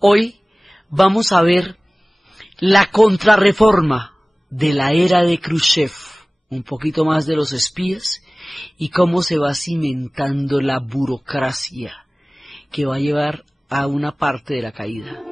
Hoy vamos a ver la contrarreforma de la era de Khrushchev, un poquito más de los espías y cómo se va cimentando la burocracia que va a llevar a una parte de la caída.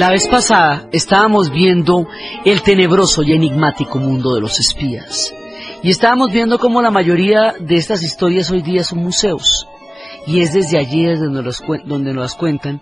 La vez pasada estábamos viendo el tenebroso y enigmático mundo de los espías. Y estábamos viendo cómo la mayoría de estas historias hoy día son museos. Y es desde allí desde donde donde nos las cuentan,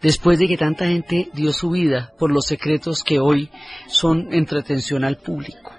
después de que tanta gente dio su vida por los secretos que hoy son entretención al público.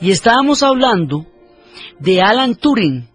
Y estábamos hablando de Alan Turing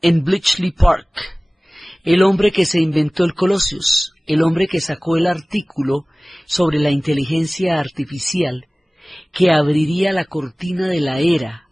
en Bletchley Park, el hombre que se inventó el Colossus, el hombre que sacó el artículo sobre la inteligencia artificial que abriría la cortina de la era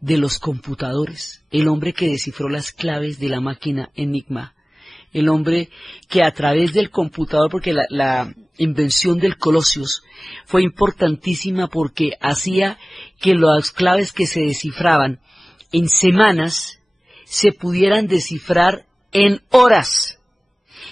de los computadores, el hombre que descifró las claves de la máquina Enigma, el hombre que a través del computador, porque la, invención del Colossus fue importantísima porque hacía que las claves que se descifraban en semanas se pudieran descifrar en horas.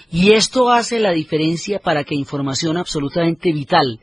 Y esto hace la diferencia para que información absolutamente vital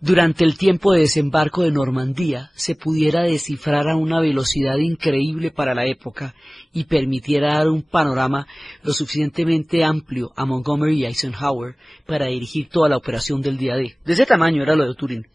durante el tiempo de desembarco de Normandía se pudiera descifrar a una velocidad increíble para la época y permitiera dar un panorama lo suficientemente amplio a Montgomery y Eisenhower para dirigir toda la operación del día D. De ese tamaño era lo de Turing.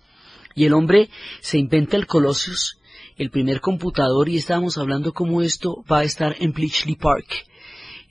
Y el hombre se inventa el Colossus, el primer computador, y estábamos hablando cómo esto va a estar en Bletchley Park,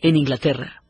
en Inglaterra.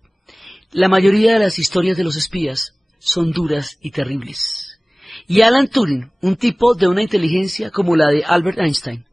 La mayoría de las historias de los espías son duras y terribles. Y Alan Turing, un tipo de una inteligencia como la de Albert Einstein,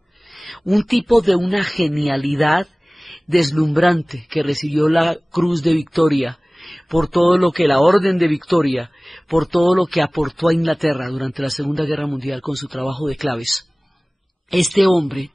un tipo de una genialidad deslumbrante que recibió la Cruz de Victoria por todo lo que la Orden de Victoria, por todo lo que aportó a Inglaterra durante la Segunda Guerra Mundial con su trabajo de claves. Este hombre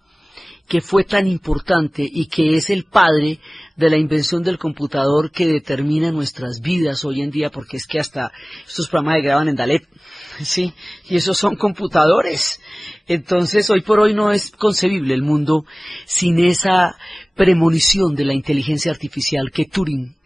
que fue tan importante y que es el padre de la invención del computador que determina nuestras vidas hoy en día, porque es que hasta estos programas se graban en Dalet, sí, y esos son computadores. Entonces, hoy por hoy no es concebible el mundo sin esa premonición de la inteligencia artificial que Turing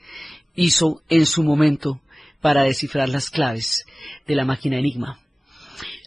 hizo en su momento para descifrar las claves de la máquina Enigma.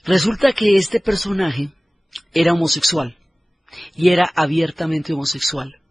Resulta que este personaje era homosexual y era abiertamente homosexual.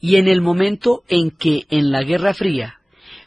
Y en el momento en que en la Guerra Fría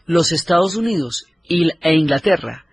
los Estados Unidos e Inglaterra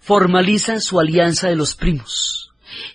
formalizan su alianza de los primos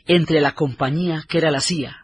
entre la compañía que era la CIA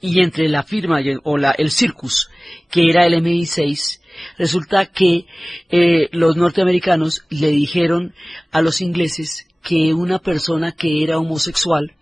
y entre la firma o la, el Circus que era el MI6, resulta que eh, los norteamericanos le dijeron a los ingleses que una persona que era homosexual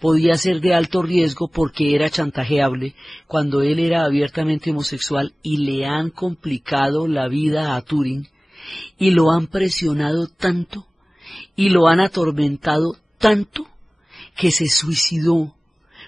podía ser de alto riesgo porque era chantajeable cuando él era abiertamente homosexual y le han complicado la vida a Turing y lo han presionado tanto y lo han atormentado tanto que se suicidó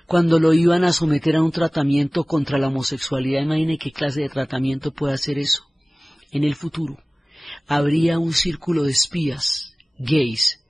cuando lo iban a someter a un tratamiento contra la homosexualidad. Imagine qué clase de tratamiento puede hacer eso. En el futuro habría un círculo de espías gays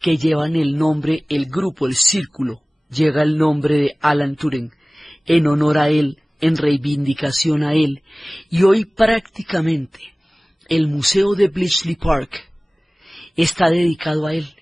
que llevan el nombre, el grupo, el círculo, llega el nombre de Alan Turing, en honor a él, en reivindicación a él, y hoy prácticamente el Museo de Bletchley Park está dedicado a él.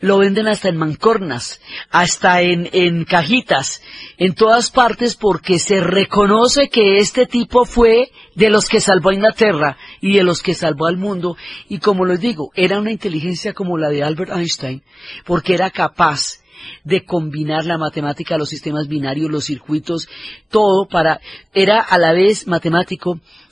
Lo venden hasta en mancornas, hasta en, cajitas, en todas partes porque se reconoce que este tipo fue de los que salvó a Inglaterra y de los que salvó al mundo. Y como les digo, era una inteligencia como la de Albert Einstein, porque era capaz de combinar la matemática, los sistemas binarios, los circuitos, todo para, era a la vez matemático,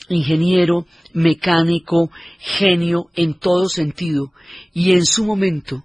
ingeniero, mecánico, genio en todo sentido. Y en su momento,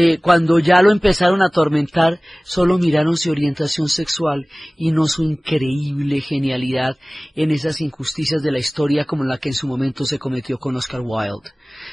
eh, cuando ya lo empezaron a atormentar, solo miraron su orientación sexual y no su increíble genialidad en esas injusticias de la historia como la que en su momento se cometió con Oscar Wilde.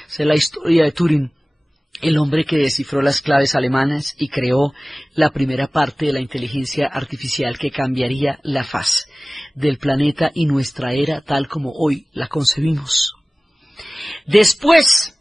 es la historia de Turing el hombre que descifró las claves alemanas y creó la primera parte de la inteligencia artificial que cambiaría la faz del planeta y nuestra era tal como hoy la concebimos. Después,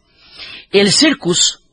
el circus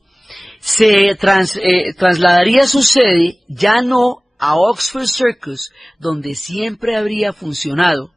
se eh, trasladaría su sede ya no a Oxford Circus, donde siempre habría funcionado,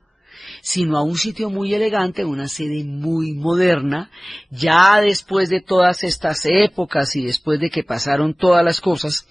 sino a un sitio muy elegante, una sede muy moderna, ya después de todas estas épocas y después de que pasaron todas las cosas,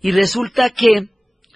y resulta que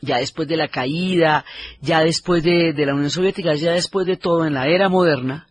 ya después de la caída, ya después de, de la Unión Soviética, ya después de todo en la era moderna,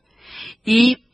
y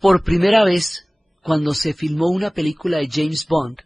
por primera vez, cuando se filmó una película de James Bond,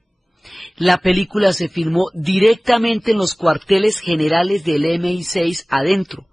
la película se filmó directamente en los cuarteles generales del MI6 adentro.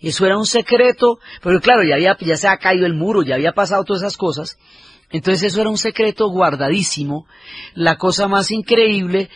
Eso era un secreto, pero claro, ya, había, ya se ha caído el muro, ya había pasado todas esas cosas. Entonces eso era un secreto guardadísimo, la cosa más increíble,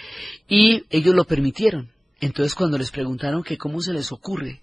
y ellos lo permitieron. Entonces cuando les preguntaron que cómo se les ocurre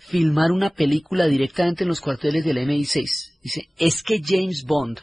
filmar una película directamente en los cuarteles del MI6, dice, es que James Bond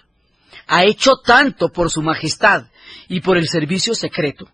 ha hecho tanto por su majestad y por el servicio secreto,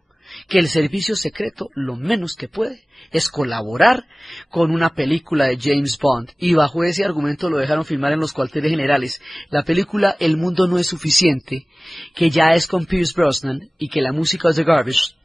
que el servicio secreto lo menos que puede es colaborar con una película de James Bond. Y bajo ese argumento lo dejaron filmar en los cuarteles generales. La película El mundo no es suficiente, que ya es con Pierce Brosnan y que la música es de Garbage,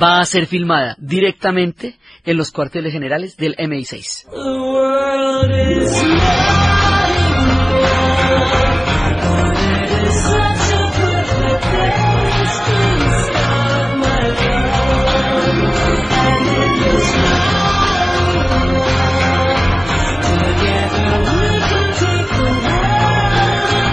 va a ser filmada directamente en los cuarteles generales del MI6.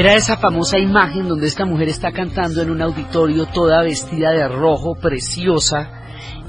Era esa famosa imagen donde esta mujer está cantando en un auditorio toda vestida de rojo, preciosa,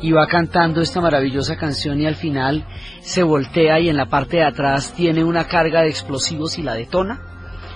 y va cantando esta maravillosa canción y al final se voltea y en la parte de atrás tiene una carga de explosivos y la detona.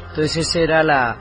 Entonces ese era la,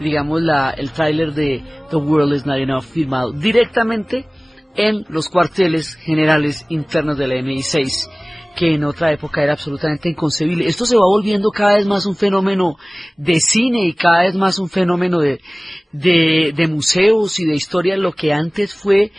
digamos, la, el tráiler de The World Is Not Enough firmado directamente en los cuarteles generales internos de la MI6 que en otra época era absolutamente inconcebible. Esto se va volviendo cada vez más un fenómeno de cine y cada vez más un fenómeno de, de, museos y de historia, lo que antes fue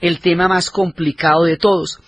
el tema más complicado de todos.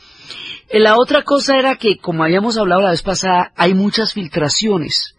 Eh, la otra cosa era que, como habíamos hablado la vez pasada, hay muchas filtraciones.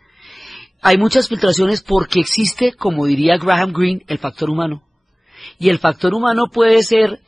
Hay muchas filtraciones porque existe, como diría Graham Greene, el factor humano. Y el factor humano puede ser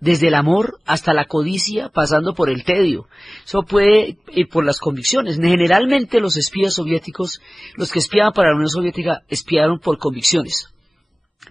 desde el amor hasta la codicia, pasando por el tedio. Eso puede ir por las convicciones. Generalmente los espías soviéticos, los que espiaban para la Unión Soviética, espiaron por convicciones.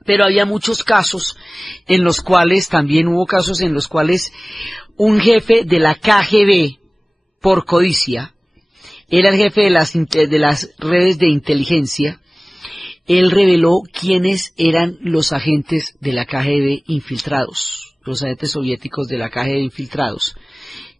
Pero había muchos casos en los cuales, también hubo casos en los cuales un jefe de la KGB, por codicia, era el jefe de las, de las redes de inteligencia, él reveló quiénes eran los agentes de la KGB infiltrados los agentes soviéticos de la de infiltrados.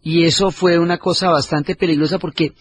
Y eso fue una cosa bastante peligrosa porque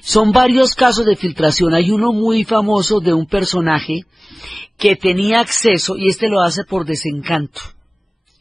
son varios casos de filtración. Hay uno muy famoso de un personaje que tenía acceso y este lo hace por desencanto,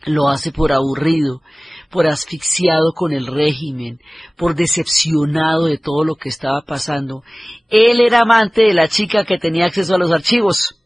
lo hace por aburrido, por asfixiado con el régimen, por decepcionado de todo lo que estaba pasando. Él era amante de la chica que tenía acceso a los archivos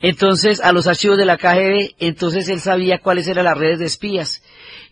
entonces, a los archivos de la KGB, entonces él sabía cuáles eran las redes de espías.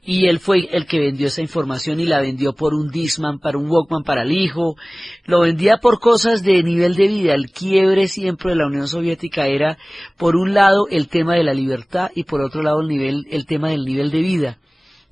Y él fue el que vendió esa información y la vendió por un Disman, para un Walkman para el hijo. Lo vendía por cosas de nivel de vida. El quiebre siempre de la Unión Soviética era, por un lado, el tema de la libertad y por otro lado, el, nivel, el tema del nivel de vida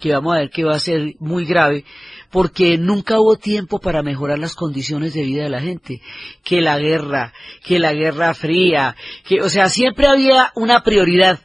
que vamos a ver que va a ser muy grave, porque nunca hubo tiempo para mejorar las condiciones de vida de la gente, que la guerra, que la guerra fría, que, o sea, siempre había una prioridad.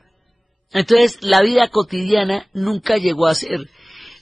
Entonces, la vida cotidiana nunca llegó a ser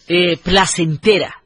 eh, placentera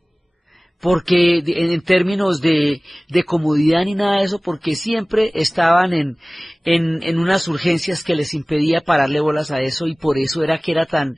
porque en, términos de, de, comodidad ni nada de eso, porque siempre estaban en, en, en, unas urgencias que les impedía pararle bolas a eso y por eso era que era tan,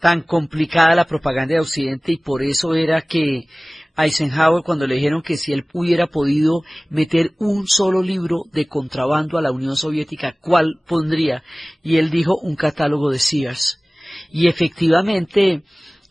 tan complicada la propaganda de Occidente y por eso era que Eisenhower cuando le dijeron que si él hubiera podido meter un solo libro de contrabando a la Unión Soviética, ¿cuál pondría? Y él dijo un catálogo de Sears. Y efectivamente,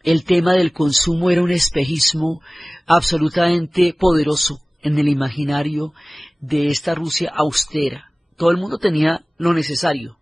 el tema del consumo era un espejismo absolutamente poderoso en el imaginario de esta Rusia austera. Todo el mundo tenía lo necesario,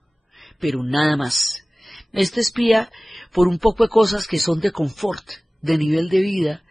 pero nada más. Este espía, por un poco de cosas que son de confort, de nivel de vida,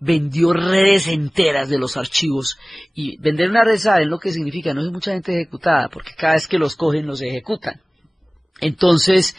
vendió redes enteras de los archivos. Y vender una red, ¿saben lo que significa? No es mucha gente ejecutada, porque cada vez que los cogen los ejecutan. Entonces,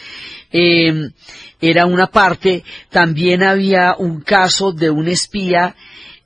em, era una parte, también había un caso de un espía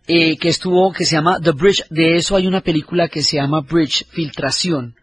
eh, que estuvo, que se llama The Bridge, de eso hay una película que se llama Bridge, Filtración,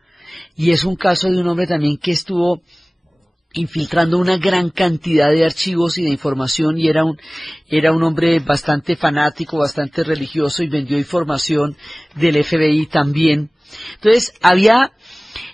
y es un caso de un hombre también que estuvo infiltrando una gran cantidad de archivos y de información y era un, era un hombre bastante fanático, bastante religioso y vendió información del FBI también. Entonces, había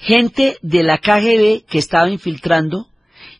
gente de la KGB que estaba infiltrando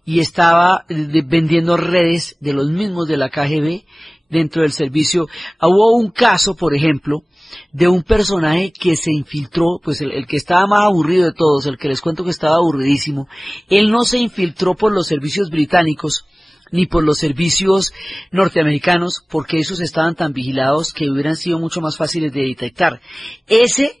y estaba eh, vendiendo redes de los mismos de la KGB dentro del servicio. Hubo un caso, por ejemplo, de un personaje que se infiltró, pues el, que estaba más aburrido de todos, el que les cuento que estaba aburridísimo, él no se infiltró por los servicios británicos, ni por los servicios norteamericanos, porque esos estaban tan vigilados que hubieran sido mucho más fáciles de detectar. Ese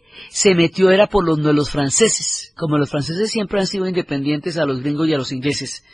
se metió era por los los franceses, como los franceses siempre han sido independientes a los gringos y a los ingleses.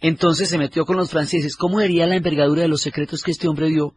Entonces se metió con los franceses. ¿Cómo sería la envergadura de los secretos que este hombre dio?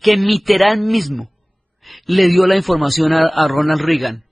Que Mitterrand mismo le dio la información a, Ronald Reagan.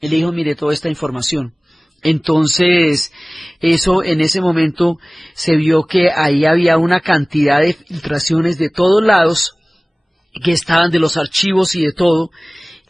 Él dijo, mire toda esta información. Entonces, eso en ese momento se vio que ahí había una cantidad de filtraciones de todos lados que estaban de los archivos y de todo,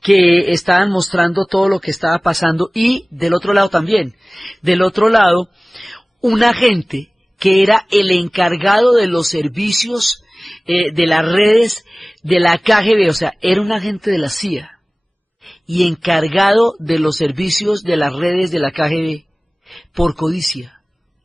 que estaban mostrando todo lo que estaba pasando y del otro lado también. Del otro lado, un agente que era el encargado de los servicios eh, de las redes de la KGB, o sea, era un agente de la CIA y encargado de los servicios de las redes de la KGB por codicia.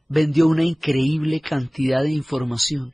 Vendió una increíble cantidad de información.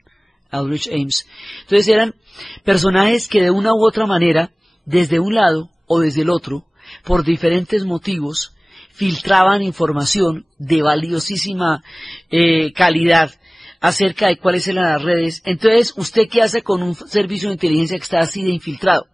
Aldrich Ames. Entonces eran personajes que de una u otra manera, desde un lado o desde el otro, por diferentes motivos, filtraban información de valiosísima eh, calidad acerca de cuáles eran las redes. Entonces, ¿usted qué hace con un servicio de inteligencia que está así de infiltrado?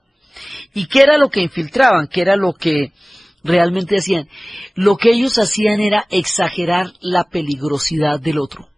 ¿Y qué era lo que infiltraban? ¿Qué era lo que realmente hacían? Lo que ellos hacían era exagerar la peligrosidad del otro.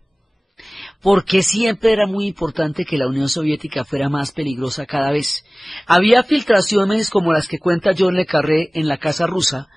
Porque siempre era muy importante que la Unión Soviética fuera más peligrosa cada vez. Había filtraciones como las que cuenta John Le Carré en la Casa Rusa,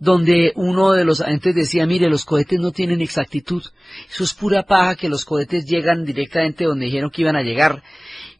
donde uno de los agentes decía, mire, los cohetes no tienen exactitud, eso es pura paja que los cohetes llegan directamente donde dijeron que iban a llegar,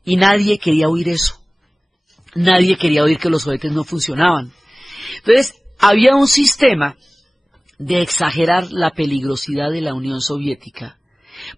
y nadie quería oír eso, nadie quería oír que los cohetes no funcionaban. Entonces, había un sistema de exagerar la peligrosidad de la Unión Soviética,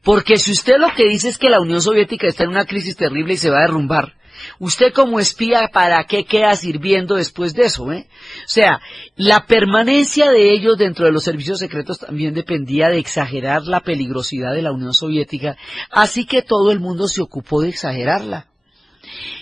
porque si usted lo que dice es que la Unión Soviética está en una crisis terrible y se va a derrumbar, Usted como espía, ¿para qué queda sirviendo después de eso? Eh? O sea, la permanencia de ellos dentro de los servicios secretos también dependía de exagerar la peligrosidad de la Unión Soviética, así que todo el mundo se ocupó de exagerarla.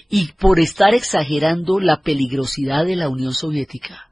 Y por estar exagerando la peligrosidad de la Unión Soviética,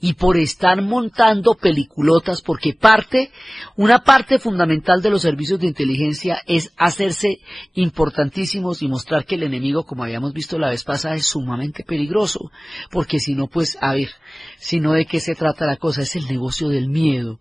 y por estar montando peliculotas, porque parte, una parte fundamental de los servicios de inteligencia es hacerse importantísimos y mostrar que el enemigo, como habíamos visto la vez pasada, es sumamente peligroso, porque si no, pues, a ver, si no de qué se trata la cosa, es el negocio del miedo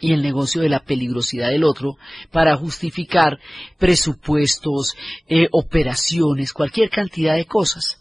y el negocio de la peligrosidad del otro para justificar presupuestos, eh, operaciones, cualquier cantidad de cosas.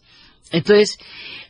Entonces,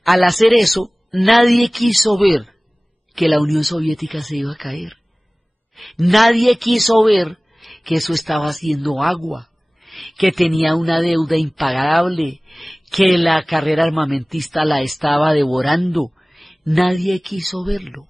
al hacer eso, Nadie quiso ver que la Unión Soviética se iba a caer. Nadie quiso ver que eso estaba haciendo agua, que tenía una deuda impagable, que la carrera armamentista la estaba devorando. Nadie quiso verlo.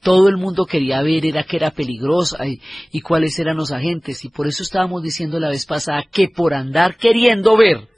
Todo el mundo quería ver era que era peligrosa y, cuáles eran los agentes. Y por eso estábamos diciendo la vez pasada que por andar queriendo ver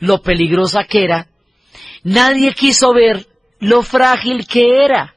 lo peligrosa que era, nadie quiso ver lo frágil que era.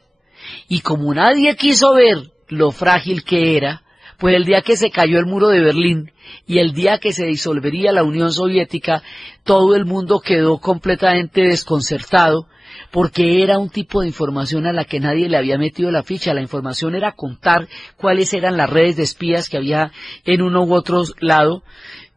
Y como nadie quiso ver lo frágil que era, pues el día que se cayó el muro de Berlín y el día que se disolvería la Unión Soviética, todo el mundo quedó completamente desconcertado porque era un tipo de información a la que nadie le había metido la ficha. La información era contar cuáles eran las redes de espías que había en uno u otro lado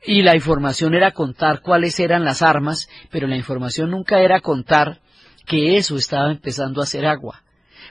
y la información era contar cuáles eran las armas, pero la información nunca era contar que eso estaba empezando a hacer agua.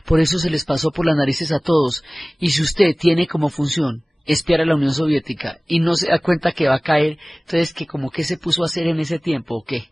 Por eso se les pasó por las narices a todos. Y si usted tiene como función espiar a la Unión Soviética y no se da cuenta que va a caer, entonces que como que se puso a hacer en ese tiempo o qué.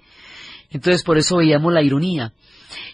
Entonces por eso veíamos la ironía.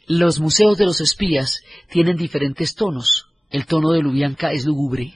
Los museos de los espías tienen diferentes tonos. El tono de Lubyanka es lúgubre.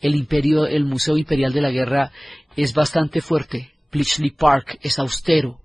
El imperio, el Museo Imperial de la Guerra es bastante fuerte. Bletchley Park es austero.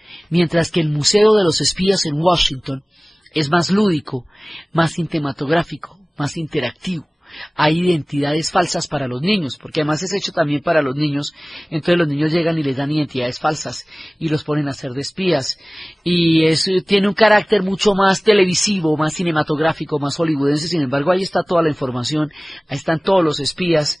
Mientras que el Museo de los Espías en Washington es más lúdico, más cinematográfico, más interactivo hay identidades falsas para los niños, porque además es hecho también para los niños, entonces los niños llegan y les dan identidades falsas y los ponen a ser de espías. Y tiene un carácter mucho más televisivo, más cinematográfico, más hollywoodense, sin embargo ahí está toda la información, ahí están todos los espías,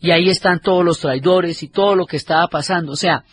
y ahí están todos los traidores y todo lo que estaba pasando. O sea,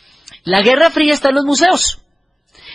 la Guerra Fría está en los museos,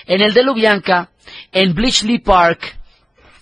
en el de Lubyanka, en Bletchley Park,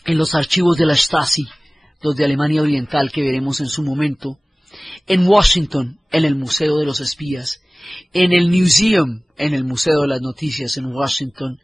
en los archivos de la Stasi, los de Alemania Oriental que veremos en su momento, en Washington, en el Museo de los Espías, en el Museum, en el Museo de las Noticias en Washington,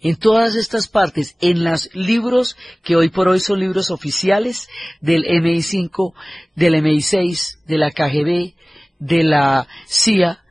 en todas estas partes, en los libros que hoy por hoy son libros oficiales del MI5, del MI6, de la KGB, de la CIA,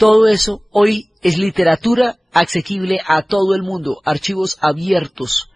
todo eso hoy es literatura asequible a todo el mundo, archivos abiertos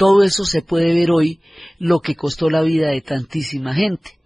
todo eso se puede ver hoy lo que costó la vida de tantísima gente.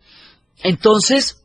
Entonces,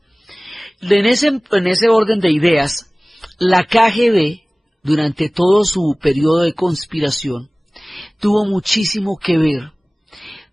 en ese, en ese orden de ideas, la KGB, durante todo su periodo de conspiración, tuvo muchísimo que ver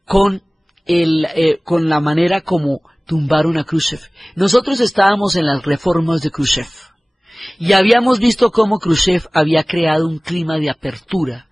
con, el, eh, con la manera como tumbaron a Khrushchev. Nosotros estábamos en las reformas de Khrushchev y habíamos visto cómo Khrushchev había creado un clima de apertura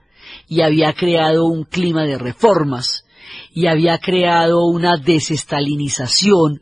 y había creado un clima de reformas y había creado una desestalinización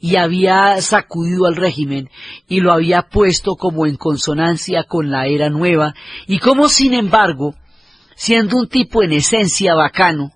y había sacudido al régimen y lo había puesto como en consonancia con la era nueva y como sin embargo, siendo un tipo en esencia bacano,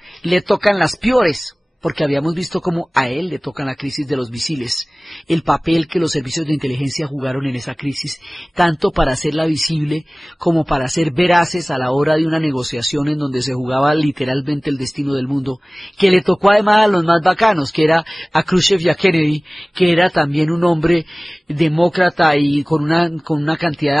le tocan las peores porque habíamos visto cómo a él le tocan la crisis de los misiles, el papel que los servicios de inteligencia jugaron en esa crisis, tanto para hacerla visible como para ser veraces a la hora de una negociación en donde se jugaba literalmente el destino del mundo, que le tocó además a los más bacanos, que era a Khrushchev y a Kennedy, que era también un hombre demócrata y con una, con una cantidad de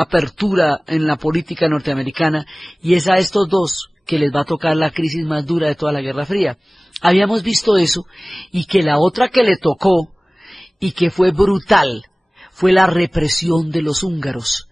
apertura en la política norteamericana, y es a estos dos que les va a tocar la crisis más dura de toda la Guerra Fría. Habíamos visto eso y que la otra que le tocó y que fue brutal fue la represión de los húngaros.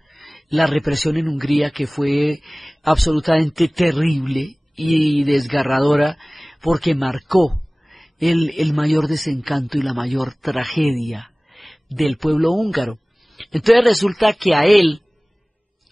La represión en Hungría que fue absolutamente terrible y desgarradora porque marcó el, el mayor desencanto y la mayor tragedia del pueblo húngaro. Entonces resulta que a él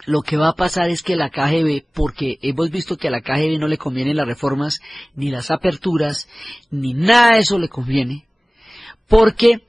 lo que va a pasar es que la KGB, porque hemos visto que a la KGB no le convienen las reformas, ni las aperturas, ni nada de eso le conviene, porque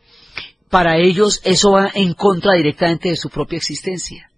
para ellos eso va en contra directamente de su propia existencia.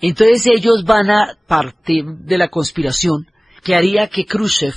Entonces ellos van a partir de la conspiración que haría que Khrushchev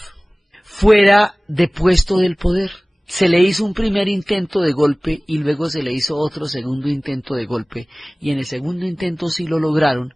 fuera depuesto del poder. Se le hizo un primer intento de golpe y luego se le hizo otro segundo intento de golpe y en el segundo intento sí lo lograron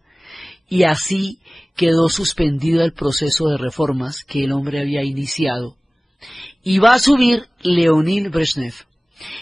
y así quedó suspendido el proceso de reformas que el hombre había iniciado. Y va a subir Leonid Brezhnev.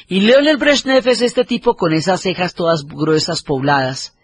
Y Leonid Brezhnev es este tipo con esas cejas todas gruesas pobladas.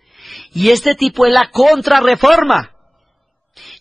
Y este tipo es la contrarreforma.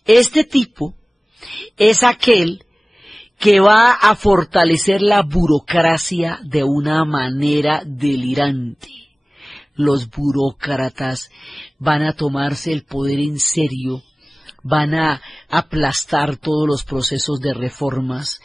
Este tipo es aquel que va a fortalecer la burocracia de una manera delirante los burócratas van a tomarse el poder en serio, van a aplastar todos los procesos de reformas,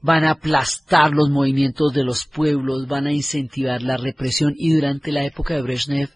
van a aplastar los movimientos de los pueblos, van a incentivar la represión y durante la época de Brezhnev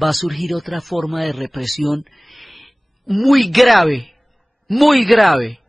va a surgir otra forma de represión muy grave, muy grave.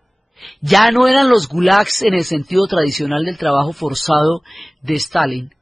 Ya no eran los gulags en el sentido tradicional del trabajo forzado de Stalin.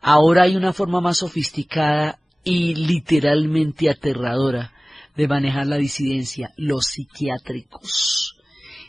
Ahora hay una forma más sofisticada y literalmente aterradora de manejar la disidencia, los psiquiátricos.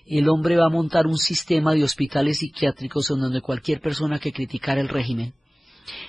El hombre va a montar un sistema de hospitales psiquiátricos en donde cualquier persona que criticara el régimen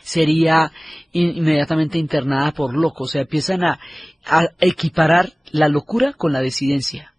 sería inmediatamente internada por loco. O sea, empiezan a, a equiparar la locura con la desidencia.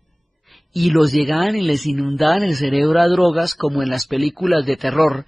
Y los llegaban y les inundaban el cerebro a drogas como en las películas de terror,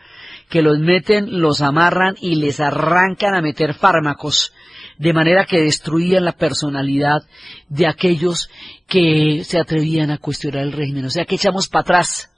que los meten, los amarran y les arrancan a meter fármacos, de manera que destruían la personalidad de aquellos que se atrevían a cuestionar el régimen. O sea, que echamos para atrás.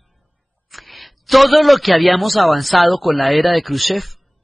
Todo lo que habíamos avanzado con la era de Khrushchev,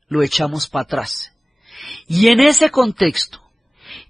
lo echamos para atrás. Y en ese contexto,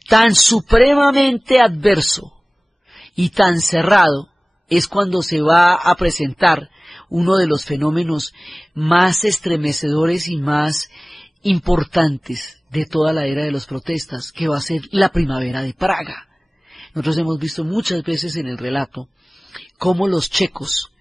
tan supremamente adverso y tan cerrado, es cuando se va a presentar uno de los fenómenos más estremecedores y más importantes de toda la era de las protestas, que va a ser la primavera de Praga. Nosotros hemos visto muchas veces en el relato cómo los checos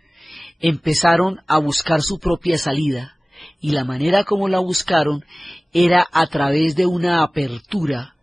empezaron a buscar su propia salida y la manera como la buscaron era a través de una apertura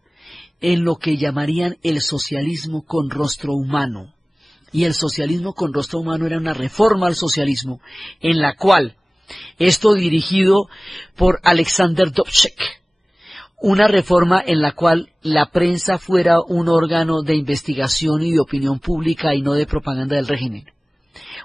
en lo que llamarían el socialismo con rostro humano. Y el socialismo con rostro humano era una reforma al socialismo en la cual, esto dirigido por Alexander Dobchek, una reforma en la cual la prensa fuera un órgano de investigación y de opinión pública y no de propaganda del régimen.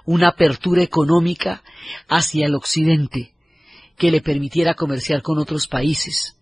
Una apertura económica hacia el occidente, que le permitiera comerciar con otros países.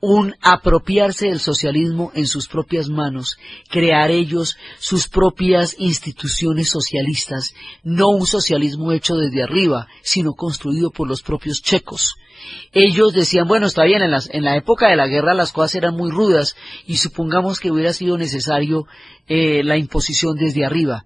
Un apropiarse del socialismo en sus propias manos, crear ellos sus propias instituciones socialistas, no un socialismo hecho desde arriba, sino construido por los propios checos. Ellos decían, bueno, está bien, en, en la época de la guerra las cosas eran muy rudas y supongamos que hubiera sido necesario eh, la imposición desde arriba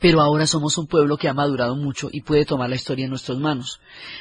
pero ahora somos un pueblo que ha madurado mucho y puede tomar la historia en nuestras manos.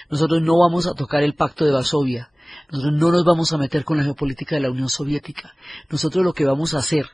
Nosotros no vamos a tocar el pacto de Varsovia, nosotros no nos vamos a meter con la geopolítica de la Unión Soviética, nosotros lo que vamos a hacer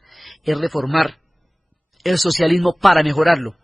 es reformar el socialismo para mejorarlo.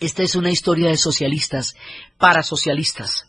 Esta es una historia de socialistas para socialistas.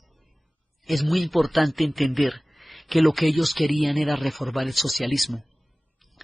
Es muy importante entender que lo que ellos querían era reformar el socialismo,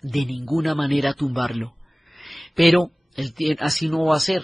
de ninguna manera tumbarlo. Pero así no va a ser.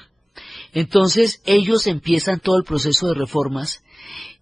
Entonces ellos empiezan todo el proceso de reformas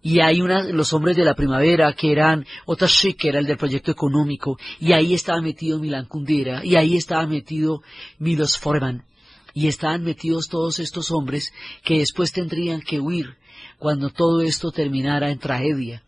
y hay una, los hombres de la primavera que eran Otashik, que era el del proyecto económico, y ahí estaba metido Milan Kundera, y ahí estaba metido Milos Forman, y estaban metidos todos estos hombres que después tendrían que huir cuando todo esto terminara en tragedia.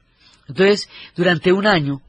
Entonces, durante un año,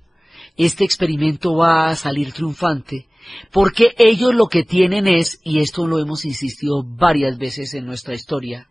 este experimento va a salir triunfante porque ellos lo que tienen es, y esto lo hemos insistido varias veces en nuestra historia,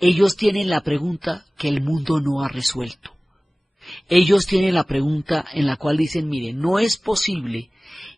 ellos tienen la pregunta que el mundo no ha resuelto. Ellos tienen la pregunta en la cual dicen, mire, no es posible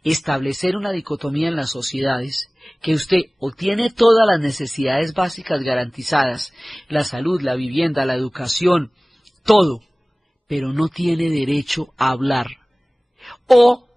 establecer una dicotomía en las sociedades que usted o tiene todas las necesidades básicas garantizadas, la salud, la vivienda, la educación, todo, pero no tiene derecho a hablar. O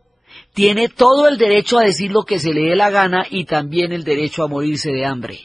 tiene todo el derecho a decir lo que se le dé la gana y también el derecho a morirse de hambre.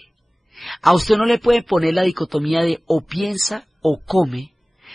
A usted no le puede poner la dicotomía de o piensa o come,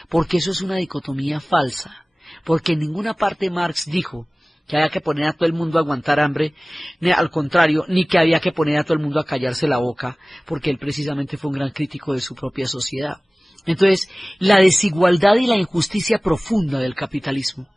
porque eso es una dicotomía falsa, porque en ninguna parte Marx dijo que había que poner a todo el mundo a aguantar hambre, ni al contrario, ni que había que poner a todo el mundo a callarse la boca, porque él precisamente fue un gran crítico de su propia sociedad. Entonces, la desigualdad y la injusticia profunda del capitalismo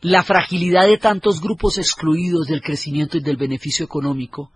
la fragilidad de tantos grupos excluidos del crecimiento y del beneficio económico.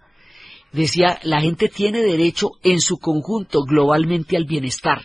Decía, la gente tiene derecho en su conjunto globalmente al bienestar.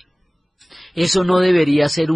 Eso no debería ser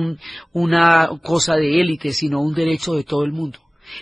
una cosa de élite, sino un derecho de todo el mundo.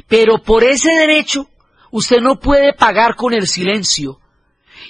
Pero por ese derecho, usted no puede pagar con el silencio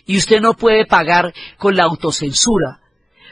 y usted no puede pagar con la autocensura,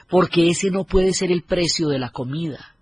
porque ese no puede ser el precio de la comida.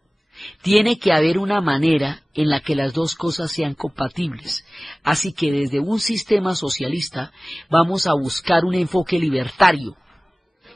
Tiene que haber una manera en la que las dos cosas sean compatibles. Así que desde un sistema socialista vamos a buscar un enfoque libertario.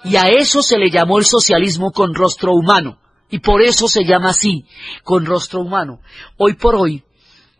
Y a eso se le llamó el socialismo con rostro humano. Y por eso se llama así, con rostro humano. Hoy por hoy,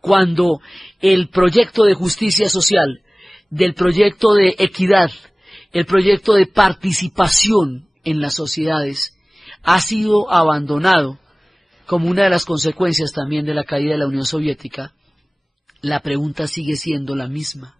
cuando el proyecto de justicia social, del proyecto de equidad, el proyecto de participación en las sociedades, ha sido abandonado como una de las consecuencias también de la caída de la Unión Soviética, la pregunta sigue siendo la misma.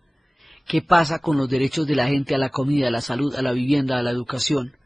¿Qué pasa con los derechos de la gente a la comida, a la salud, a la vivienda, a la educación?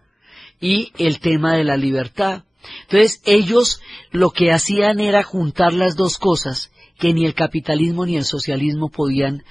Y el tema de la libertad Entonces ellos lo que hacían era juntar las dos cosas que ni el capitalismo ni el socialismo podían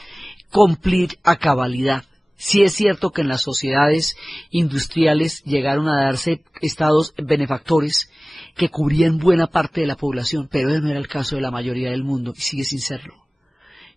cumplir a cabalidad. Sí es cierto que en las sociedades industriales llegaron a darse estados benefactores que cubrían buena parte de la población, pero ese no era el caso de la mayoría del mundo y sigue sin serlo.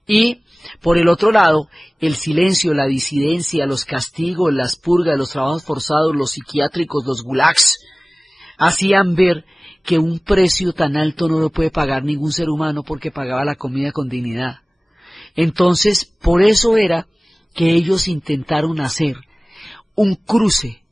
Y, por el otro lado, el silencio, la disidencia, los castigos, las purgas, los trabajos forzados, los psiquiátricos, los gulags, hacían ver que un precio tan alto no lo puede pagar ningún ser humano porque pagaba la comida con dignidad. Entonces, por eso era que ellos intentaron hacer un cruce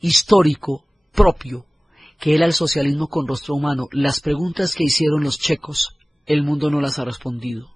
histórico propio, que era el socialismo con rostro humano. Las preguntas que hicieron los checos, el mundo no las ha respondido.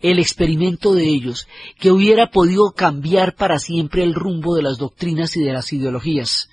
El experimento de ellos, que hubiera podido cambiar para siempre el rumbo de las doctrinas y de las ideologías,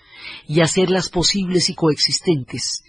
y hacerlas posibles y coexistentes,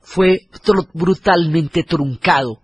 fue brutalmente truncado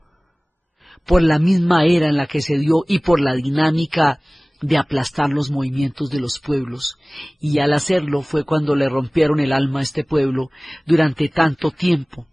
por la misma era en la que se dio y por la dinámica de aplastar los movimientos de los pueblos, y al hacerlo fue cuando le rompieron el alma a este pueblo durante tanto tiempo.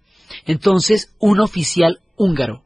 Entonces, un oficial húngaro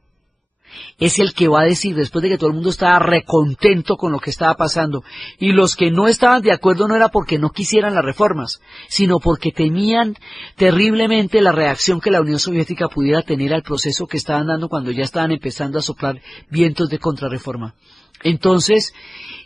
es el que va a decir, después de que todo el mundo estaba recontento con lo que estaba pasando, y los que no estaban de acuerdo no era porque no quisieran las reformas, sino porque temían terriblemente la reacción que la Unión Soviética pudiera tener al proceso que estaban dando cuando ya estaban empezando a soplar vientos de contrarreforma. Entonces,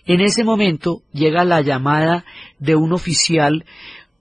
en ese momento llega la llamada de un oficial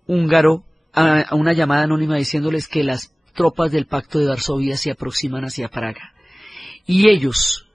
húngaro a, una llamada anónima diciéndoles que las tropas del Pacto de Varsovia se aproximan hacia Praga. Y ellos,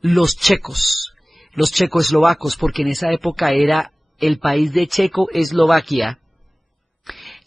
los checos, los checoslovacos, porque en esa época era el país de Checo-Eslovaquia,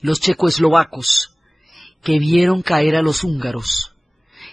los checoslovacos que vieron caer a los húngaros,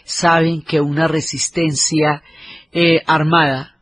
saben que una resistencia eh, armada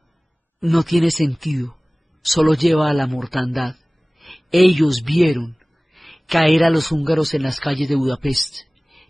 no tiene sentido, solo lleva a la mortandad. Ellos vieron caer a los húngaros en las calles de Budapest.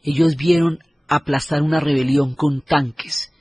Ellos vieron aplastar una rebelión con tanques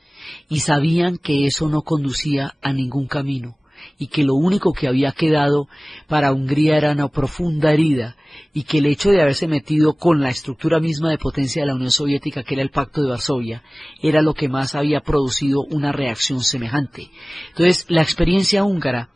y sabían que eso no conducía a ningún camino y que lo único que había quedado para Hungría era una profunda herida y que el hecho de haberse metido con la estructura misma de potencia de la Unión Soviética, que era el Pacto de Varsovia, era lo que más había producido una reacción semejante. Entonces, la experiencia húngara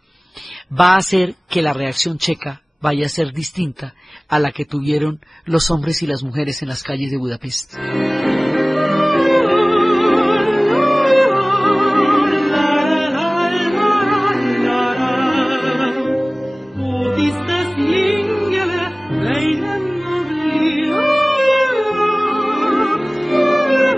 va a hacer que la reacción checa vaya a ser distinta a la que tuvieron los hombres y las mujeres en las calles de Budapest.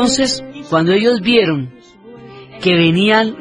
Entonces, cuando ellos vieron que venían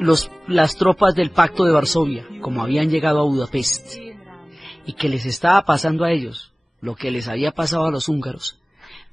las tropas del pacto de Varsovia, como habían llegado a Budapest, y que les estaba pasando a ellos lo que les había pasado a los húngaros,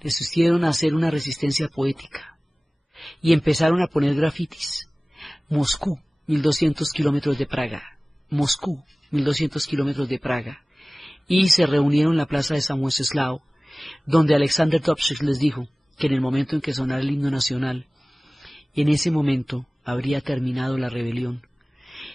les hicieron hacer una resistencia poética y empezaron a poner grafitis. Moscú, 1200 kilómetros de Praga. Moscú, 1200 kilómetros de Praga. Y se reunieron en la plaza de San Wenceslao, donde Alexander Dubček les dijo, que en el momento en que sonara el himno nacional, en ese momento habría terminado la rebelión.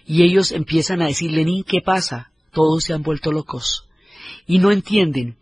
Y ellos empiezan a decir, Lenin, ¿qué pasa? Todos se han vuelto locos. Y no entienden,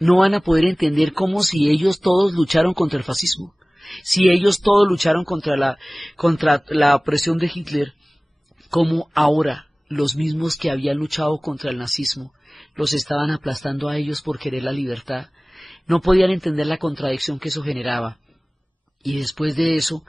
no van a poder entender cómo si ellos todos lucharon contra el fascismo, si ellos todos lucharon contra la, contra la opresión de Hitler, como ahora los mismos que habían luchado contra el nazismo los estaban aplastando a ellos por querer la libertad, no podían entender la contradicción que eso generaba. Y después de eso,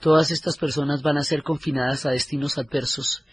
todas estas personas van a ser confinadas a destinos adversos.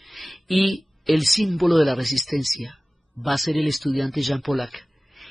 Y el símbolo de la resistencia va a ser el estudiante Jean Polak,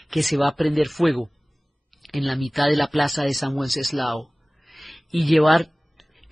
que se va a prender fuego en la mitad de la plaza de San Wenceslao y llevar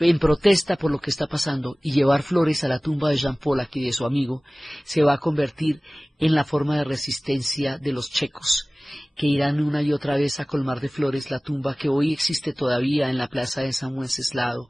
en protesta por lo que está pasando y llevar flores a la tumba de Jean Polak y de su amigo se va a convertir en la forma de resistencia de los checos que irán una y otra vez a colmar de flores la tumba que hoy existe todavía en la plaza de San Wenceslao,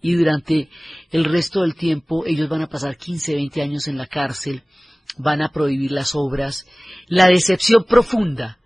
y durante el resto del tiempo ellos van a pasar 15, 20 años en la cárcel, van a prohibir las obras, la decepción profunda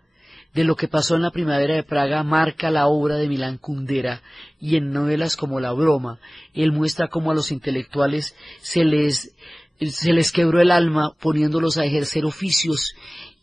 de lo que pasó en la primavera de Praga marca la obra de Milán Kundera y en novelas como La broma, él muestra cómo a los intelectuales se les, se les quebró el alma poniéndolos a ejercer oficios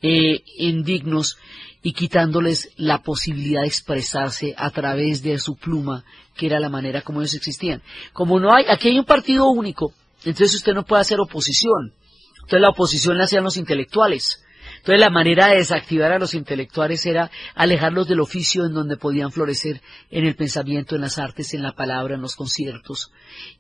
eh, indignos y quitándoles la posibilidad de expresarse a través de su pluma, que era la manera como ellos existían. Como no hay, aquí hay un partido único, entonces usted no puede hacer oposición. Entonces la oposición la hacían los intelectuales. Entonces la manera de desactivar a los intelectuales era alejarlos del oficio en donde podían florecer en el pensamiento, en las artes, en la palabra, en los conciertos,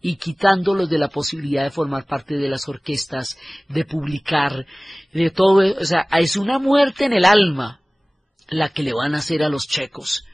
y quitándolos de la posibilidad de formar parte de las orquestas, de publicar, de todo. O sea, es una muerte en el alma la que le van a hacer a los checos.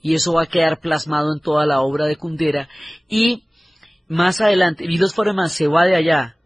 Y eso va a quedar plasmado en toda la obra de Kundera. Y más adelante, Vilos Foreman se va de allá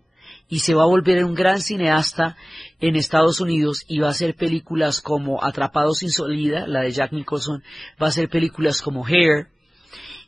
y se va a volver un gran cineasta en Estados Unidos y va a hacer películas como Atrapados sin salida, la de Jack Nicholson, va a hacer películas como Hair,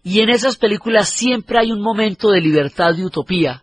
y en esas películas siempre hay un momento de libertad y utopía,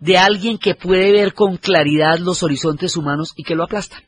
de alguien que puede ver con claridad los horizontes humanos y que lo aplastan.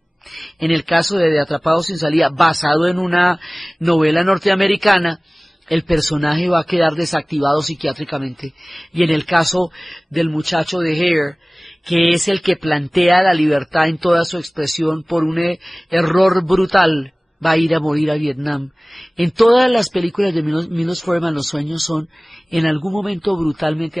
En el caso de, de Atrapados sin salida, basado en una novela norteamericana, el personaje va a quedar desactivado psiquiátricamente. Y en el caso del muchacho de Hair, que es el que plantea la libertad en toda su expresión por un e-, error brutal, va a ir a morir a Vietnam. En todas las películas de Milos, Forman los sueños son en algún momento brutalmente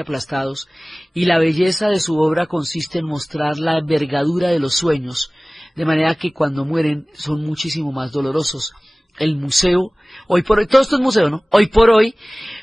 aplastados y la belleza de su obra consiste en mostrar la envergadura de los sueños, de manera que cuando mueren son muchísimo más dolorosos. El museo, hoy por hoy, todo esto es museo, ¿no? Hoy por hoy,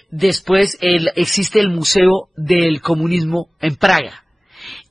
después existe el Museo del Comunismo en Praga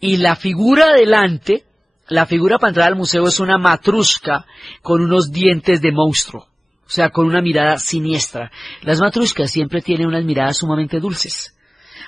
y la figura delante, la figura para entrar al museo es una matrusca con unos dientes de monstruo, o sea, con una mirada siniestra. Las matruscas siempre tienen unas miradas sumamente dulces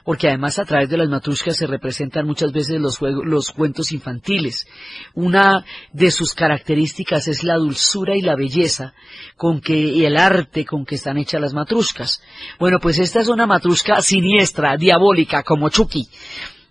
porque además a través de las matruscas se representan muchas veces los, los cuentos infantiles. Una de sus características es la dulzura y la belleza con que, y el arte con que están hechas las matruscas. Bueno, pues esta es una matrusca siniestra, diabólica, como Chucky.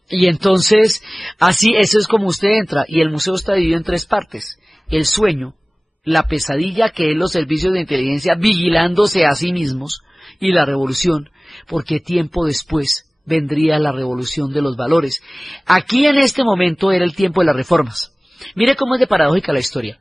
Y entonces, así, eso es como usted entra, y el museo está dividido en tres partes. El sueño, la pesadilla que es los servicios de inteligencia vigilándose a sí mismos, y la revolución, porque tiempo después vendría la revolución de los valores. Aquí en este momento era el tiempo de las reformas. Mire cómo es de paradójica la historia.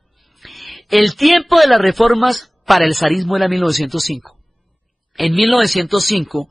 El tiempo de las reformas para el zarismo era 1905. En 1905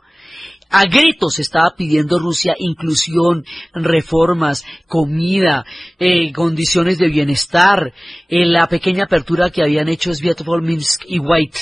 a gritos estaba pidiendo Rusia inclusión, reformas, comida, eh, condiciones de bienestar. Eh, la pequeña apertura que habían hecho Sviatopol, Minsk y White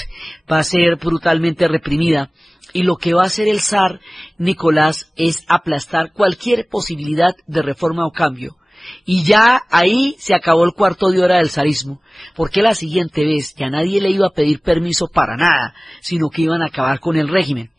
va a ser brutalmente reprimida. Y lo que va a hacer el zar Nicolás es aplastar cualquier posibilidad de reforma o cambio. Y ya ahí se acabó el cuarto de hora del zarismo, porque la siguiente vez ya nadie le iba a pedir permiso para nada, sino que iban a acabar con el régimen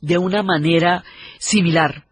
de una manera similar.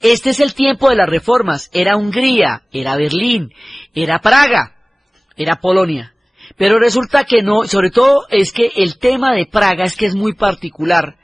Este es el tiempo de las reformas. Era Hungría, era Berlín, era Praga, era Polonia. Pero resulta que no, sobre todo es que el tema de Praga es que es muy particular,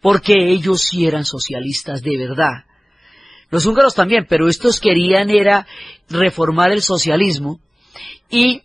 porque ellos sí eran socialistas de verdad. Los húngaros también, pero estos querían era reformar el socialismo y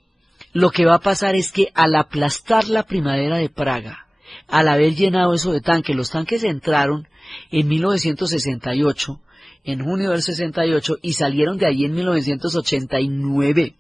lo que va a pasar es que al aplastar la primavera de Praga, al haber llenado eso de tanques. Los tanques entraron en 1968, en junio del 68, y salieron de ahí en 1989.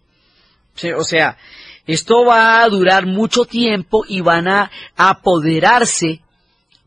O sea, esto va a durar mucho tiempo y van a apoderarse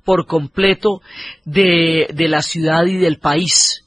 por completo de, de la ciudad y del país.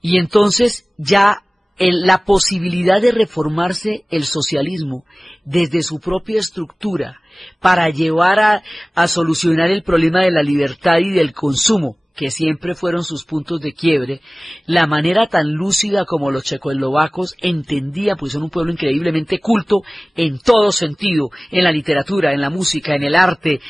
Y entonces ya la posibilidad de reformarse el socialismo desde su propia estructura para llevar a, a, solucionar el problema de la libertad y del consumo, que siempre fueron sus puntos de quiebre, la manera tan lúcida como los checoslovacos entendían, pues son un pueblo increíblemente culto en todo sentido, en la literatura, en la música, en el arte,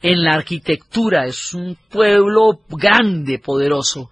en la arquitectura, es un pueblo grande, poderoso,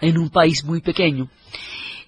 en un país muy pequeño.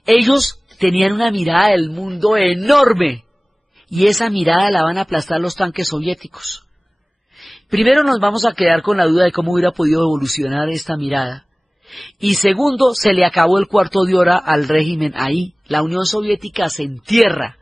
Ellos tenían una mirada del mundo enorme y esa mirada la van a aplastar los tanques soviéticos. Primero nos vamos a quedar con la duda de cómo hubiera podido evolucionar esta mirada. Y segundo, se le acabó el cuarto de hora al régimen ahí. La Unión Soviética se entierra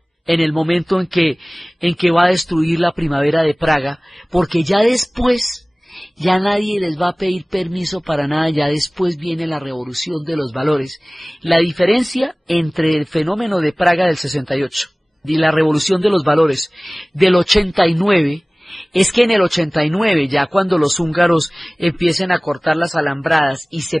en el momento en que, en que va a destruir la primavera de Praga, porque ya después, ya nadie les va a pedir permiso para nada, ya después viene la revolución de los valores. La diferencia entre el fenómeno de Praga del 68 y la revolución de los valores del 89 es que en el 89, ya cuando los húngaros empiecen a cortar las alambradas y se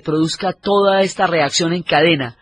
produzca toda esta reacción en cadena,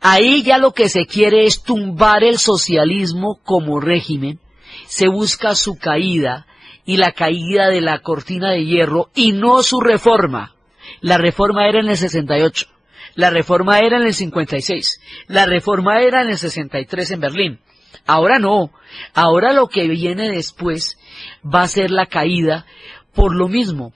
ahí ya lo que se quiere es tumbar el socialismo como régimen, se busca su caída y la caída de la cortina de hierro y no su reforma. La reforma era en el 68, la reforma era en el 56, la reforma era en el 63 en Berlín. Ahora no, ahora lo que viene después va a ser la caída por lo mismo,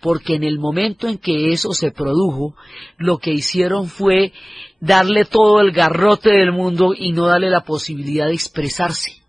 porque en el momento en que eso se produjo, lo que hicieron fue darle todo el garrote del mundo y no darle la posibilidad de expresarse.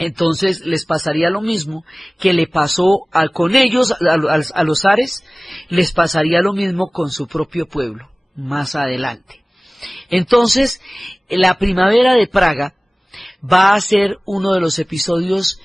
Entonces les pasaría lo mismo que le pasó con ellos, a, los Ares, les pasaría lo mismo con su propio pueblo, más adelante. Entonces, la primavera de Praga va a ser uno de los episodios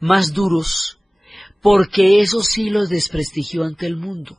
más duros, porque eso sí los desprestigió ante el mundo.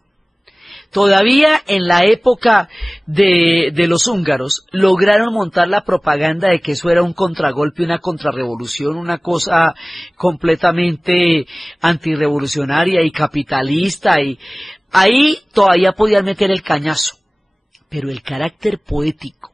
Todavía en la época de, de, los húngaros lograron montar la propaganda de que eso era un contragolpe, una contrarrevolución, una cosa completamente antirrevolucionaria y capitalista y ahí todavía podían meter el cañazo. Pero el carácter poético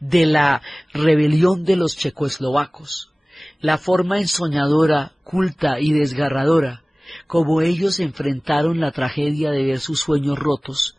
de la rebelión de los checoslovacos, la forma ensoñadora, culta y desgarradora, como ellos enfrentaron la tragedia de ver sus sueños rotos,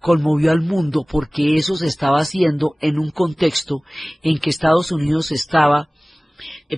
conmovió al mundo porque eso se estaba haciendo en un contexto en que Estados Unidos estaba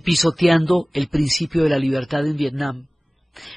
pisoteando el principio de la libertad en Vietnam.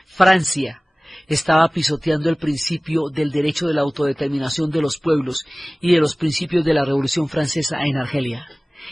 Francia estaba pisoteando el principio del derecho de la autodeterminación de los pueblos y de los principios de la Revolución Francesa en Argelia.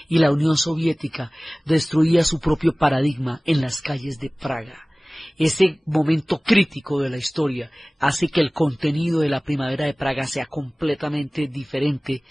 Y la Unión Soviética destruía su propio paradigma en las calles de Praga. Ese momento crítico de la historia hace que el contenido de la primavera de Praga sea completamente diferente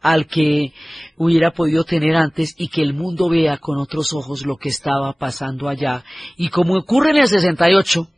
al que hubiera podido tener antes y que el mundo vea con otros ojos lo que estaba pasando allá. Y como ocurre en el 68,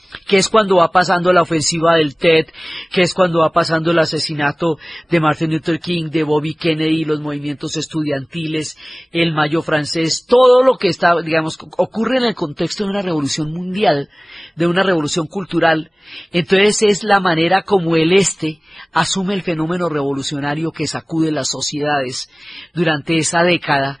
que es cuando va pasando la ofensiva del TED, que es cuando va pasando el asesinato de Martin Luther King, de Bobby Kennedy, los movimientos estudiantiles, el mayo francés, todo lo que está, digamos, ocurre en el contexto de una revolución mundial, de una revolución cultural. Entonces es la manera como el Este asume el fenómeno revolucionario que sacude las sociedades durante esa década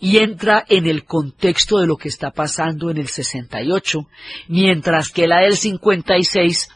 y entra en el contexto de lo que está pasando en el 68, mientras que la del 56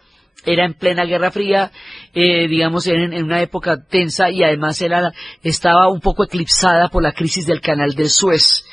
era en plena Guerra Fría, eh, digamos, en, en, una época tensa y además era, estaba un poco eclipsada por la crisis del canal del Suez,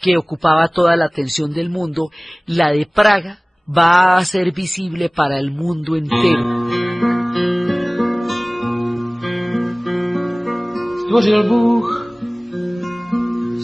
que ocupaba toda la atención del mundo. La de Praga va a ser visible para el mundo entero.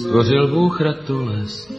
Stvořil Bůh ratules,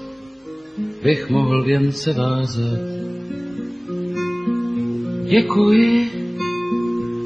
bych mohl věnce vázat. Děkuji,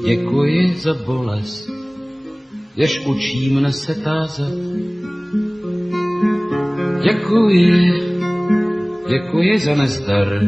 děkuji za bolest, jež učí mne se tázat. Děkuji, děkuji za nezdar.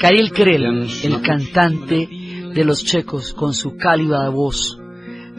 Karel Krel, el cantante de los checos, con su cálida voz,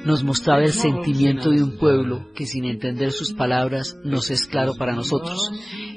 nos mostraba el sentimiento de un pueblo que sin entender sus palabras nos es claro para nosotros.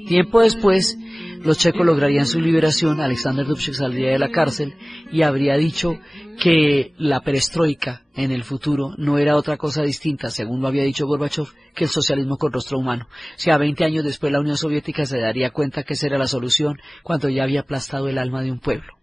Tiempo después, los checos lograrían su liberación, Alexander Dubček saldría de la cárcel y habría dicho que la perestroika en el futuro no era otra cosa distinta, según lo había dicho Gorbachev, que el socialismo con rostro humano. O sea, 20 años después la Unión Soviética se daría cuenta que esa era la solución cuando ya había aplastado el alma de un pueblo.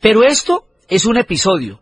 Pero esto es un episodio,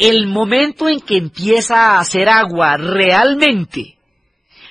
el momento en que empieza a hacer agua realmente,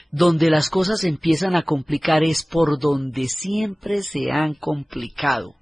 donde las cosas empiezan a complicar es por donde siempre se han complicado,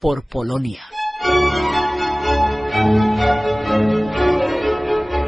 por Polonia.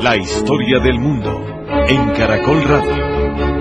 La historia del mundo en Caracol Radio.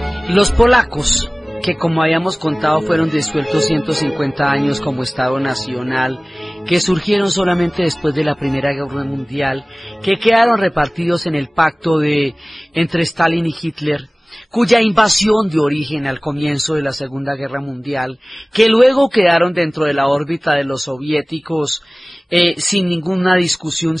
Los polacos que como habíamos contado fueron disueltos 150 años como Estado Nacional, que surgieron solamente después de la Primera Guerra Mundial, que quedaron repartidos en el pacto de entre Stalin y Hitler, cuya invasión dio origen al comienzo de la Segunda Guerra Mundial, que luego quedaron dentro de la órbita de los soviéticos eh, sin ninguna discusión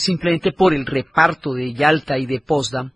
simplemente por el reparto de Yalta y de Potsdam,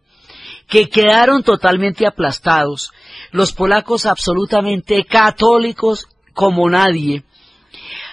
que quedaron totalmente aplastados, los polacos absolutamente católicos como nadie,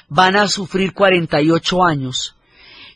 van a sufrir 48 años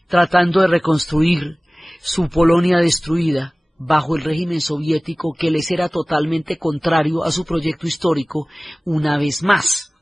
tratando de reconstruir su Polonia destruida bajo el régimen soviético que les era totalmente contrario a su proyecto histórico una vez más.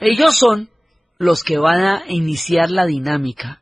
Ellos son los que van a iniciar la dinámica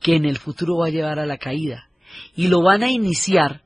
que en el futuro va a llevar a la caída y lo van a iniciar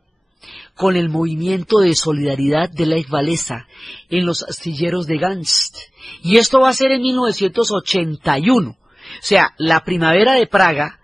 con el movimiento de solidaridad de la Walesa en los astilleros de Ganst. Y esto va a ser en 1981. O sea, la primavera de Praga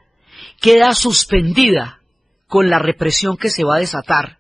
queda suspendida con la represión que se va a desatar.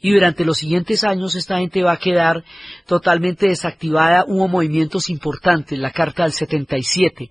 Y durante los siguientes años esta gente va a quedar totalmente desactivada. Hubo movimientos importantes, la Carta del 77,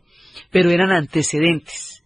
pero eran antecedentes.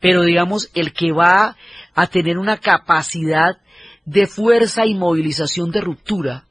Pero digamos, el que va a tener una capacidad de fuerza y movilización de ruptura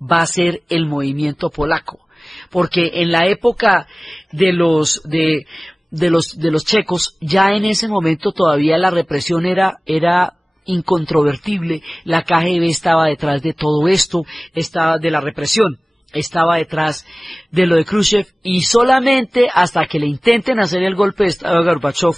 va a ser el movimiento polaco. Porque en la época de los, de, de los, de los checos, ya en ese momento todavía la represión era, era incontrovertible. La KGB estaba detrás de todo esto, estaba de la represión estaba detrás de lo de Khrushchev y solamente hasta que le intenten hacer el golpe de Estado a Gorbachev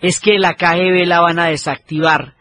es que la KGB la van a desactivar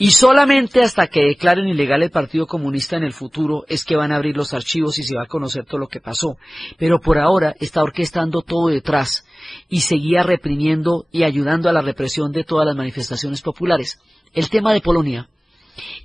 y solamente hasta que declaren ilegal el Partido Comunista en el futuro es que van a abrir los archivos y se va a conocer todo lo que pasó. Pero por ahora está orquestando todo detrás y seguía reprimiendo y ayudando a la represión de todas las manifestaciones populares. El tema de Polonia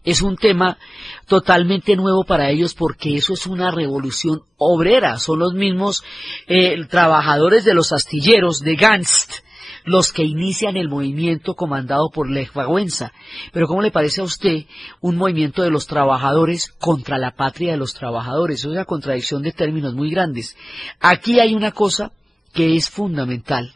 es un tema totalmente nuevo para ellos porque eso es una revolución obrera. Son los mismos eh, trabajadores de los astilleros de Ganst los que inician el movimiento comandado por Lech Wałęsa. Pero ¿cómo le parece a usted un movimiento de los trabajadores contra la patria de los trabajadores? Es una contradicción de términos muy grandes. Aquí hay una cosa que es fundamental.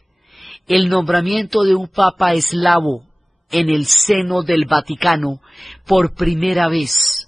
El nombramiento de un papa eslavo en el seno del Vaticano por primera vez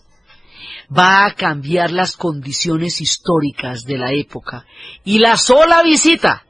va a cambiar las condiciones históricas de la época. Y la sola visita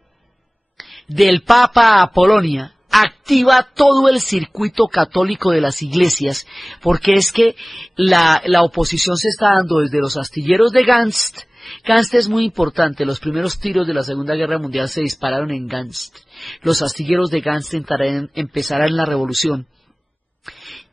del Papa a Polonia activa todo el circuito católico de las iglesias, porque es que la, la oposición se está dando desde los astilleros de Ganst. Ganst es muy importante, los primeros tiros de la Segunda Guerra Mundial se dispararon en Ganst. Los astilleros de Ganst empezarán la revolución.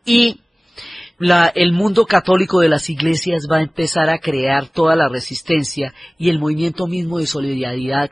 Y el mundo católico de las iglesias va a empezar a crear toda la resistencia y el movimiento mismo de solidaridad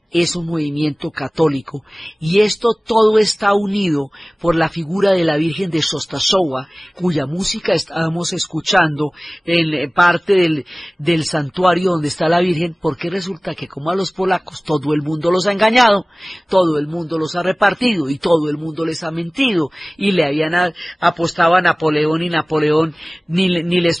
es un movimiento católico y esto todo está unido por la figura de la Virgen de Sostasowa, cuya música estábamos escuchando en parte del, del santuario donde está la Virgen, porque resulta que como a los polacos todo el mundo los ha engañado, todo el mundo los ha repartido y todo el mundo les ha mentido y le habían apostado a Napoleón y Napoleón ni, ni les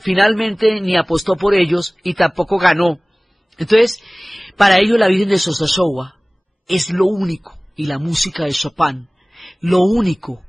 finalmente ni apostó por ellos y tampoco ganó. Entonces, para ello la Virgen de Sosasowa es lo único, y la música de Chopin, lo único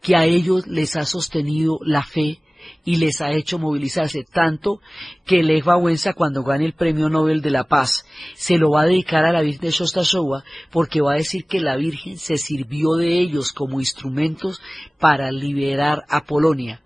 que a ellos les ha sostenido la fe y les ha hecho movilizarse tanto que Lech Wałęsa cuando gane el Premio Nobel de la Paz se lo va a dedicar a la Virgen de Sostasowa porque va a decir que la Virgen se sirvió de ellos como instrumentos para liberar a Polonia.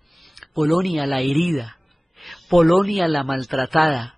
Polonia la herida, Polonia la maltratada,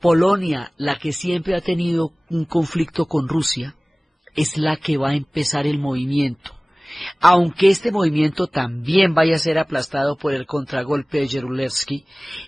Polonia, la que siempre ha tenido un conflicto con Rusia, es la que va a empezar el movimiento. Aunque este movimiento también vaya a ser aplastado por el contragolpe de Jerulewski,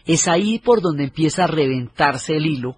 es ahí por donde empieza a reventarse el hilo,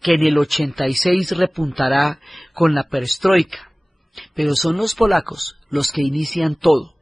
que en el 86 repuntará con la perestroika. Pero son los polacos los que inician todo.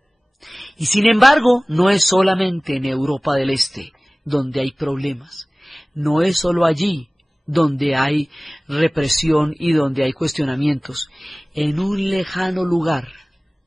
Y sin embargo, no es solamente en Europa del Este donde hay problemas no es solo allí donde hay represión y donde hay cuestionamientos. En un lejano lugar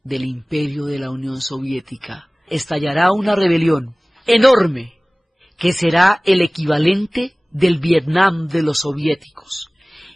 del imperio de la Unión Soviética estallará una rebelión enorme que será el equivalente del Vietnam de los soviéticos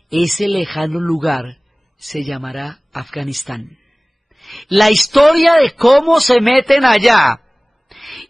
ese lejano lugar se llamará Afganistán. La historia de cómo se meten allá,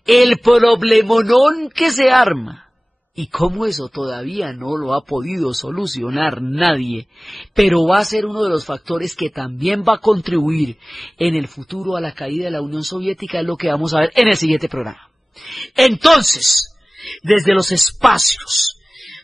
el problemonón que se arma, y cómo eso todavía no lo ha podido solucionar nadie, pero va a ser uno de los factores que también va a contribuir en el futuro a la caída de la Unión Soviética, es lo que vamos a ver en el siguiente programa. Entonces, desde los espacios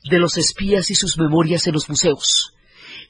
de los espías y sus memorias en los museos,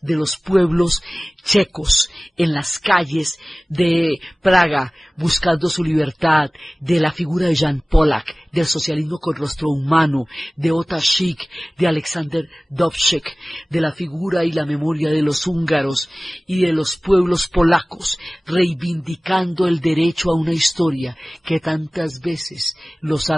de los pueblos checos en las calles de Praga buscando su libertad, de la figura de Jan Polak, del socialismo con rostro humano, de Ota Schick, de Alexander Dubček, de la figura y la memoria de los húngaros y de los pueblos polacos, reivindicando el derecho a una historia que tantas veces los ha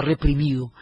reprimido,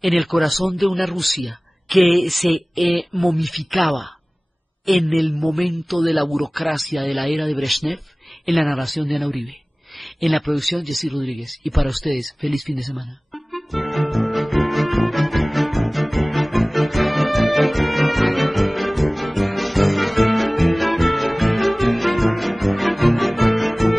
en el corazón de una Rusia que se eh, momificaba en el momento de la burocracia de la era de Brezhnev, en la narración de Ana Uribe. En la producción, Jessy Rodríguez. Y para ustedes, feliz fin de semana.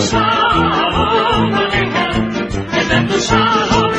Shalom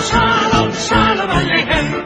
Aleichem, Shalom Aleichem,